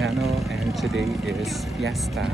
channel and today is Fiesta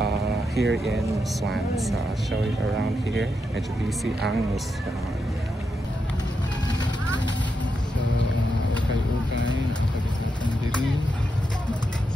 uh, here in Swan. So I'll show you around here. Medyo busy ang Musuan. So, uh, ukay-ukay, nakapagkakang diri.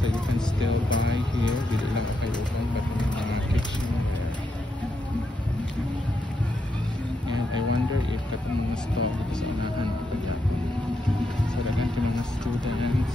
So you can still buy here. Dili lang ukay-ukay, but kitchen. And I wonder if mga store dito sa unahan ko. So mga students.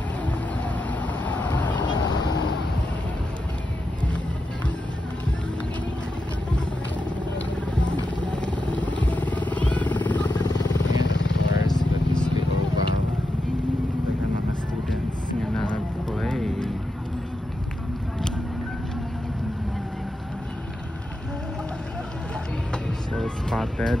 So spotted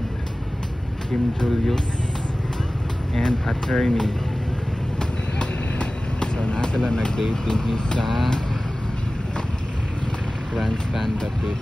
Kim Julius and attorney. So na sila nag-dating sa grandstand it.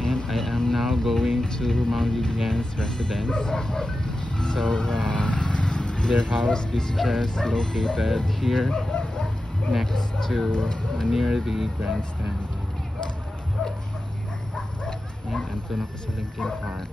And I am now going to Mount Yulian's residence. So uh, their house is just located here next to uh, near the grandstand. And ando na Lincoln Park.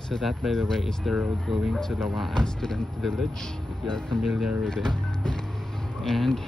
So that by the way is the road going to Lawaan Student Village if you are familiar with it. And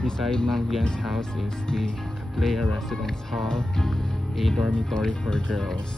beside Mount house is the Catlea Residence Hall, a dormitory for girls.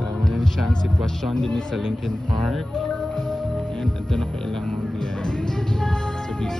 So, manan siya ang sitwasyon din sa Lincoln Park. And ito na ko.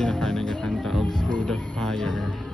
Kayo nagkakanta og Through the Fire.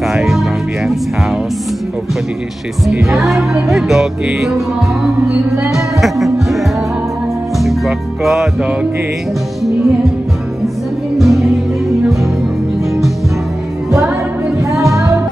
Going inside Ma'am Bian's house. Hopefully she's here. Hi, doggy! si Bako, doggy.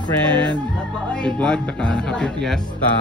Friend, i-vlog ta ka. Happy Fiesta.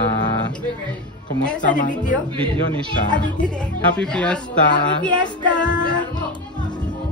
Kumusta Ano sa man? video? Video ni siya. Happy Fiesta. Happy Fiesta!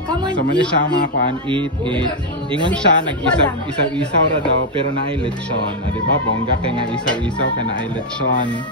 Sama niya siya ang mga kuan, eat, eat. Ingon siya, nag-isaw, isaw-isaw ra daw, pero na-election. Ah, diba? Bongga kay nga isaw-isaw ka na-election.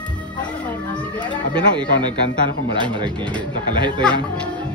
Abi na, ikaw nagkanta na kung marami maragili. Saka lahat ito yung...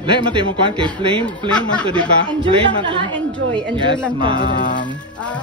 Lahat matay mo kuan kay Flame, Flame man to, diba? Enjoy lang ka, enjoy. Enjoy lang ka. Yes, ma'am.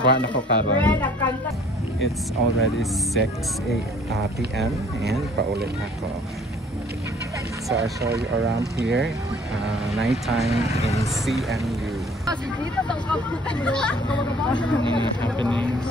Kuan ako karon. It's already 6 a.m. Uh, and paulit ako. So I'll show you around here, uh, nighttime in CMU. Mga happenings.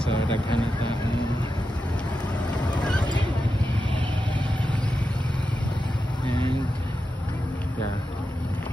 So daghan na tayo. And yeah,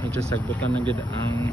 medyo sagbutan na gid ang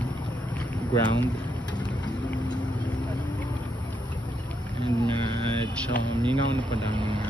ground. And medyo mingaw na po ang mga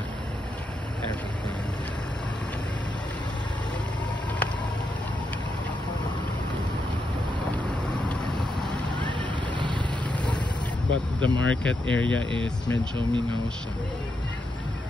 But the market area is medyo mingaw siya.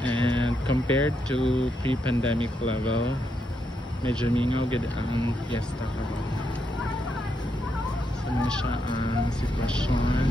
And compared to pre-pandemic level, medyo mingaw gid ang fiesta karon. So mo siya ang sitwasyon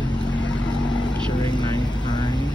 during night time.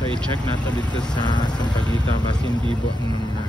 So i-check nato dito sa Sampaguita basin bibo ang mga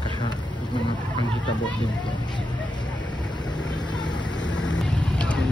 kaha mga panghitabo dito.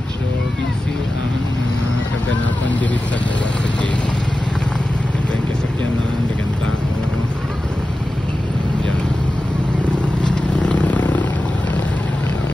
Medyo busy ang mga kaganapan diri sa gawa sa game.